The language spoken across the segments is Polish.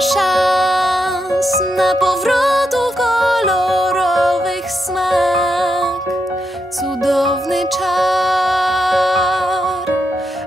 szans na powrotu kolorowych smak. Cudowny czar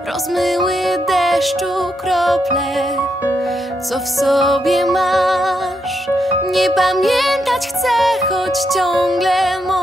rozmyły deszczu krople, co w sobie masz. Nie pamiętać chcę, choć ciągle możesz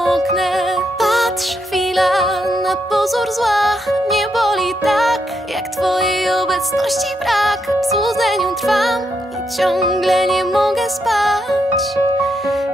na pozór zła Nie boli tak, jak twojej obecności brak. W złudzeniu trwam i ciągle nie mogę spać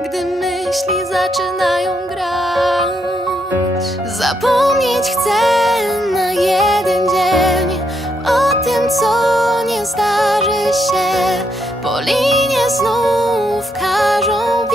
Gdy myśli zaczynają grać. Zapomnieć chcę na jeden dzień O tym, co nie zdarzy się. Po linie znów każą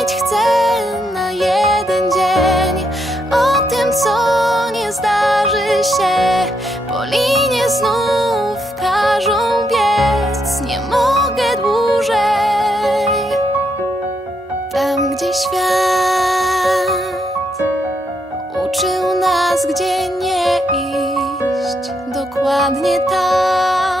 nas, gdzie nie iść, dokładnie tam.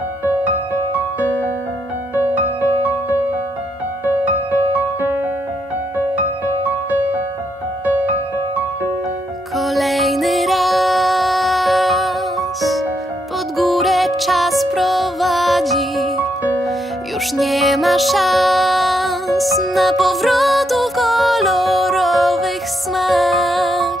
pełna powrotu kolorowych smak.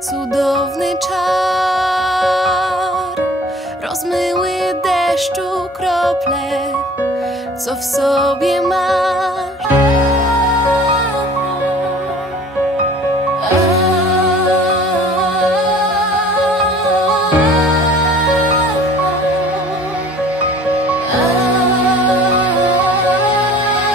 Cudowny czar rozmyły deszczu krople, co w sobie ma.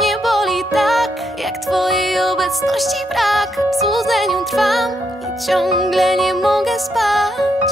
Nie boli tak, jak twojej obecności brak. W złudzeniu trwam i ciągle nie mogę spać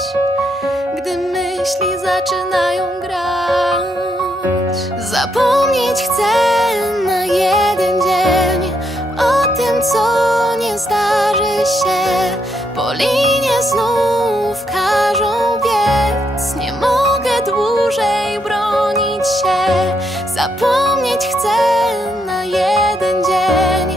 Gdy myśli zaczynają grać. Zapomnieć chcę na jeden dzień O tym, co nie zdarzy się. Po linie znów każą biec Nie mogę dłużej bronić się. Zapomnieć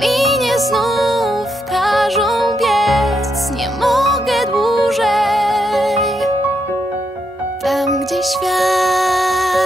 linie znów każą biec. Nie mogę dłużej. Tam, gdzie świat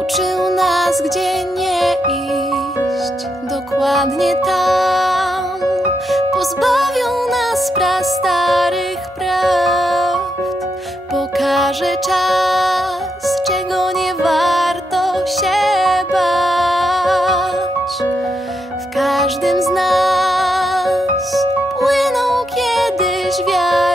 Uczył nas, gdzie nie iść. Dokładnie tak